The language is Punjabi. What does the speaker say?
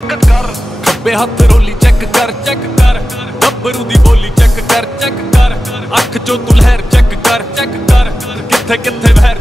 ਕਰ, ਖੱਬੇ ਹੱਥ ਰੋਲੀ ਚੈੱਕ ਕਰ ਚੈੱਕ ਕਰ। ਗੱਭਰੂ ਦੀ ਬੋਲੀ ਚੈੱਕ ਕਰ ਚੈੱਕ ਕਰ। ਅੱਖ ਚੋਂ ਤੂੰ ਲਹਿਰ ਚੈੱਕ ਕਰ ਚੈੱਕ ਕਰ। ਕਿੱਥੇ ਕਿੱਥੇ ਵਹਿਰ